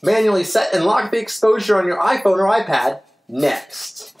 Manually set and lock the exposure on your iPhone or iPad next.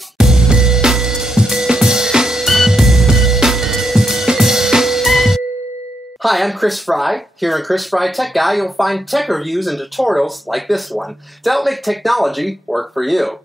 Hi, I'm Chris Fry. Here on Chris Fry Tech Guy, you'll find tech reviews and tutorials like this one to help make technology work for you.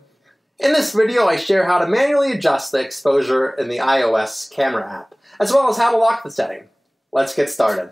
In this video, I share how to manually adjust the exposure in the iOS camera app, as well as how to lock the setting. Let's get started.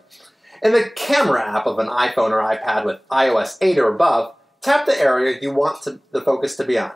In the camera app of an iPhone or iPad with iOS 8 or above, tap the area you want to, the focus to be on.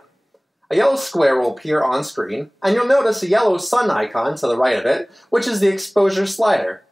A yellow square will appear on screen, and you'll notice a yellow sun icon to the right of it, which is the exposure slider.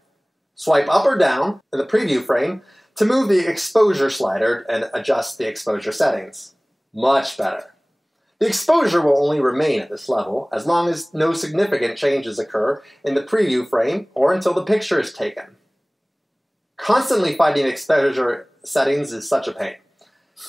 Swipe up or down in the preview frame to move the exposure slider and adjust the exposure settings. Much better. The exposure will only remain at this level as long as no significant changes occur in the preview frame or until the picture is taken. Constantly finding exposure settings is such a pain.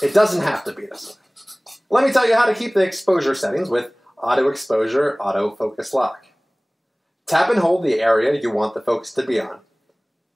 It doesn't have to be this way. Let me tell you how to keep the exposure settings with Auto Exposure Auto Focus Lock. Tap and hold the area you want the focus to be on.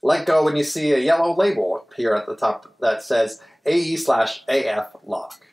Let go when you see a yellow label appear at the top that says AE slash AF lock.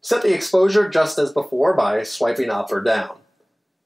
Set the exposure just as before by swiping up or down.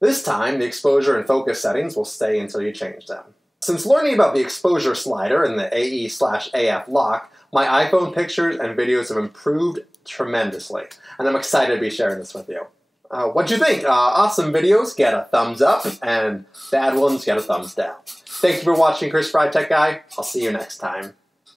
This time, the exposure and focus settings will stay until you change them. Since learning about the exposure slider and the AE slash AF lock, my iPhone pictures and videos have improved tremendously, and I'm excited to be sharing this with you. Uh, what do you think? Uh, awesome videos get a thumbs up, and bad ones get a thumbs down. Thank you for watching Chris Fry Tech Guy. I'll see you next time.